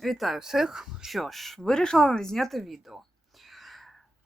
Вітаю всіх. Що ж, вирішила зняти відео.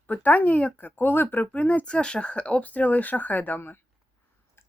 Питання яке? Коли припиняться шах... обстріли шахедами?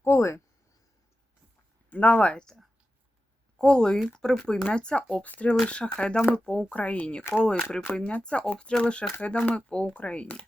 Коли? Давайте. Коли припиняться обстріли шахедами по Україні? Коли припиняться обстріли шахедами по Україні?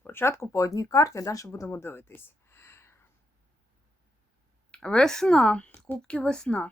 Спочатку по одній карті, а далі будемо дивитись. Весна. Кубки весна.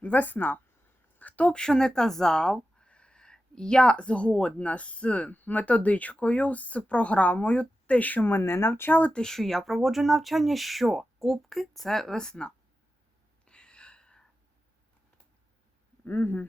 Весна. Хто б що не казав, я згодна з методичкою, з програмою, те, що мене навчали, те, що я проводжу навчання, що кубки це весна. Угу.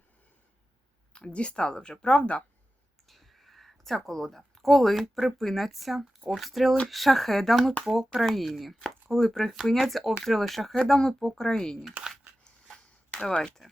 Дістали вже, правда? Ця колода. Коли припиняться обстріли шахедами по країні? Коли припиняться обстріли шахедами по країні? Давайте.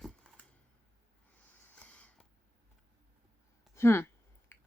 Хм.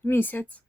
Місяць.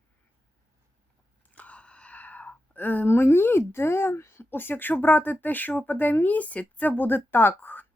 Е, мені йде, ось якщо брати те, що випадає місяць, це буде так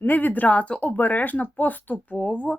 не відразу, обережно, поступово.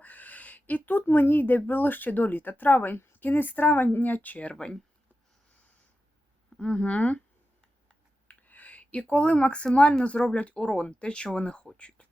І тут мені йде ближче до літа. Травень, кінець травня, червень. Угу. І коли максимально зроблять урон, те, що вони хочуть.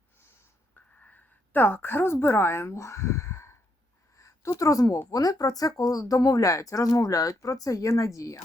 Так, розбираємо. Тут розмов. Вони про це домовляються, розмовляють, про це є надія.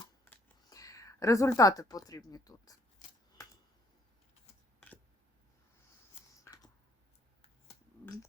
Результати потрібні тут.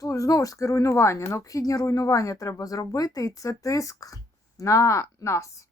Тут знову ж таки руйнування. Необхідні руйнування треба зробити, і це тиск на нас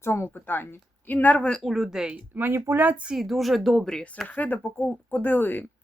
в цьому питанні. І нерви у людей. Маніпуляції дуже добрі. Шахида,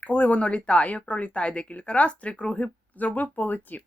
коли, воно літає, пролітає декілька разів, три круги зробив, полетів.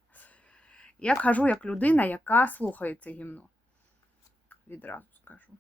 Я кажу як людина, яка слухає це гімно. Відразу скажу.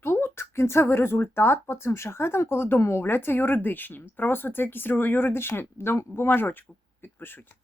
Тут кінцевий результат по цим шахетам, коли домовляться юридичні. Правосудці якісь юридичні бумажочку підпишуть.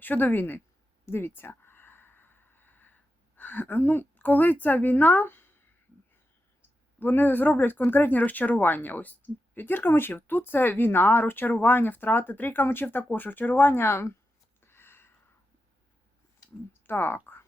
Щодо війни, дивіться. Ну, коли ця війна, вони зроблять конкретні розчарування. Ось п'ятірка мечів. Тут це війна, розчарування, втрати. Трійка мечів також розчарування. Так.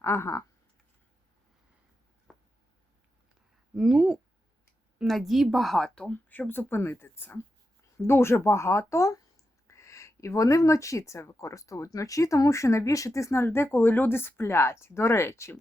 Ага. Ну, надій багато, щоб зупинити це. Дуже багато. І вони вночі це використовують. Вночі, тому що найбільше тиск на людей, коли люди сплять. До речі,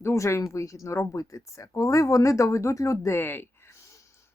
дуже їм вигідно робити це. Коли вони доведуть людей,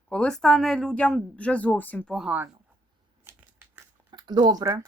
коли стане людям вже зовсім погано. Добре.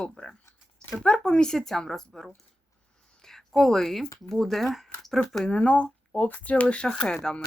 Добре. Тепер по місяцям розберу. Коли буде припинено обстріли шахедами?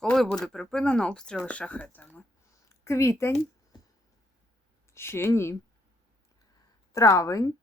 Коли буде припинено обстріли шахедами? Квітень. Ще ні. Травень.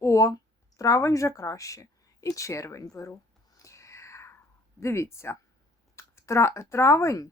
О, травень вже краще. І червень беру. Дивіться, травень.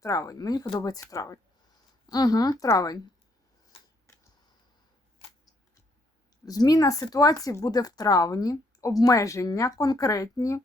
Травень. Мені подобається травень. Угу, травень. Зміна ситуації буде в травні. Обмеження конкретні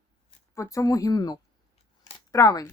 по цьому гімну. Травень.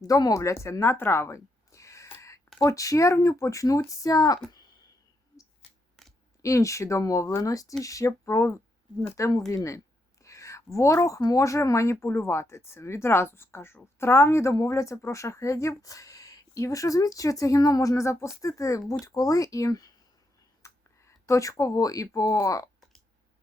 Домовляться на травень. По червню почнуться інші домовленості ще про на тему війни. Ворог може маніпулювати цим. Відразу скажу. В травні домовляться про шахедів. І ви ж розумієте, що це гімно можна запустити будь-коли і точково і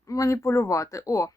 поманіпулювати. О,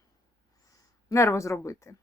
нерви зробити.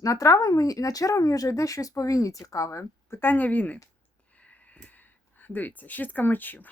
На травень, на червень вже йде щось по війні цікаве. Питання війни. Дивіться, шістка мечів.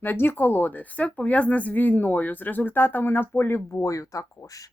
На дні колоди. Все пов'язане з війною, з результатами на полі бою також.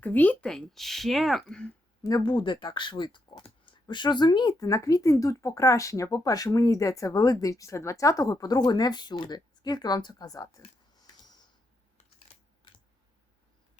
Квітень ще не буде так швидко. Ви ж розумієте, на квітень йдуть покращення. По-перше, мені йдеться Великдень після 20-го, і по-друге, не всюди. Скільки вам це казати?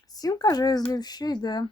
Сімка жезлів ще йде.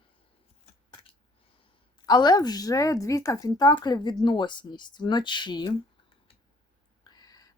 Але вже двійка пентаклів відносність вночі.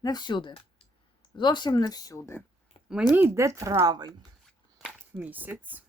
Не всюди. Зовсім не всюди. Мені йде травень місяць.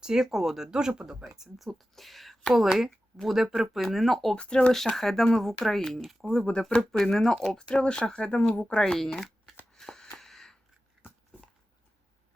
Цієї колоди дуже подобається. Тут, коли буде припинено обстріли шахедами в Україні? Коли буде припинено обстріли шахедами в Україні?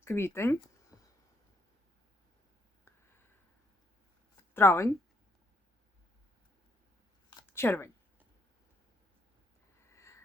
Квітень. Травень. Червень.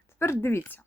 Тепер дивіться.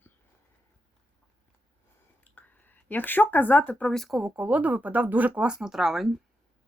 Якщо казати про військову колоду, випадав дуже класно травень.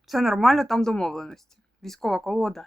Це нормально, там домовленості. Військова колода.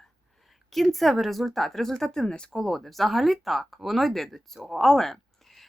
Кінцевий результат, результативність колоди. Взагалі так, воно йде до цього. Але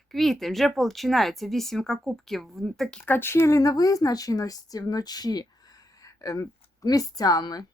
квітень вже починається вісімка кубків, такі качелі невизначеності вночі ем, місцями.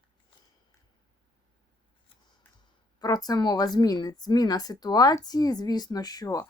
Про це мова зміни. Зміна ситуації, звісно, що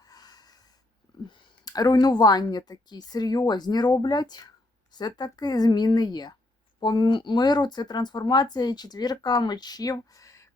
руйнування такі серйозні роблять. Все-таки зміни є. По миру це трансформація і четвірка мечів.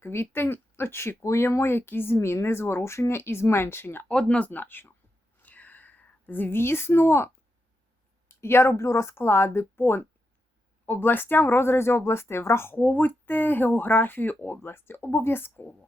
Квітень очікуємо якісь зміни, зворушення і зменшення. Однозначно. Звісно, я роблю розклади по областям в розрізі областей. Враховуйте географію області. Обов'язково.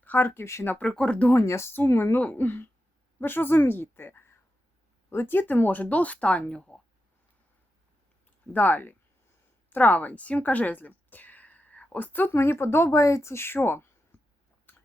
Харківщина, прикордоння, Суми, ну, ви ж розумієте. Летіти може до останнього. Далі. Травень, сімка жезлів. Ось тут мені подобається, що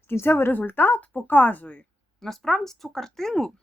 кінцевий результат показує насправді цю картину,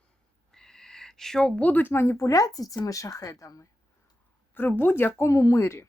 що будуть маніпуляції цими шахедами при будь-якому мирі.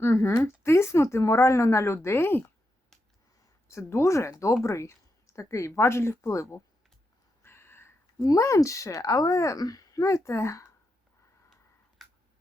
Угу. Тиснути морально на людей це дуже добрий такий важель впливу. Менше, але, знаєте,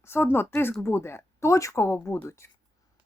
все одно тиск буде. Точково будуть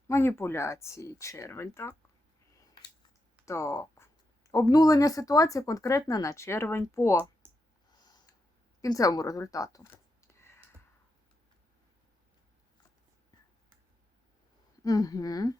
маніпуляції, червень, так? Так. Обнулення ситуації конкретно на червень по кінцевому результату. Угу.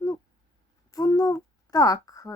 Ну, воно так.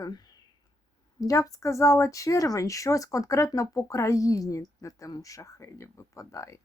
Я б сказала, червень, щось конкретно по країні на тему шахедів випадає.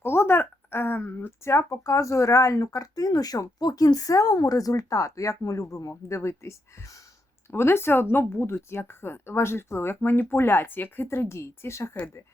Колода ем, ця показує реальну картину, що по кінцевому результату, як ми любимо дивитись, вони все одно будуть як важель впливу, як маніпуляції, як хитрі дії, ці шахеди.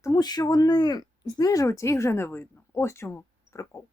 Тому що вони знижуються, їх вже не видно. Ось чому прикол.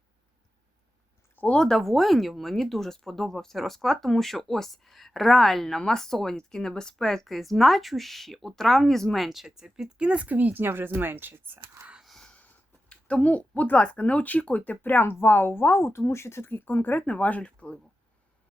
Колода воїнів мені дуже сподобався розклад, тому що ось реально масовані такі небезпеки значущі у травні зменшаться. Під кінець квітня вже зменшаться. Тому, будь ласка, не очікуйте прям вау-вау, тому що це такий конкретний важель впливу.